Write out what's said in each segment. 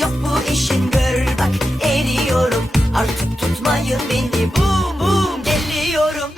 yok bu işin gör. Bak eriyorum. Artık tutmayın beni. Bum bum geliyorum.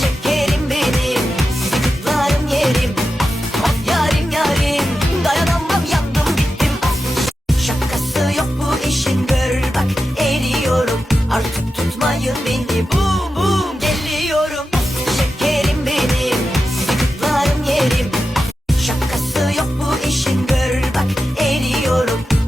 Şekerim benim. Sizi yerim. Ah ah yarim yarim. Dayanamam yandım bittim. Şakası yok bu işin gör. Bak eriyorum. Artık tutmayın beni.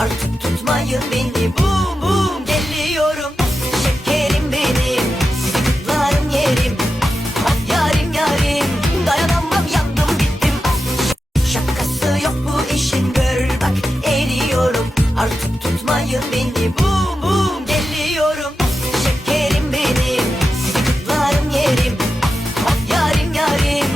Artık tutmayın beni.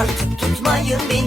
Artık tutmayın beni.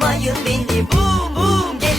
My Bozmayın beni boom boom.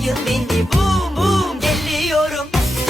Kutlayın beni bum geliyorum.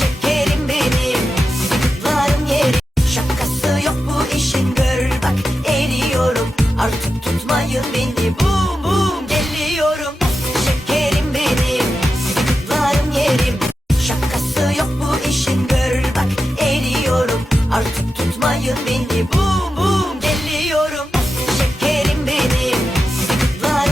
Şekerim benim sizi kutlarım yerim. Şakası yok bu işin gör bak eriyorum. Artık tutmayın beni bum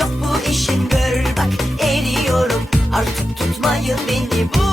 yok bu işin gör bak eriyorum. Artık tutmayın beni bu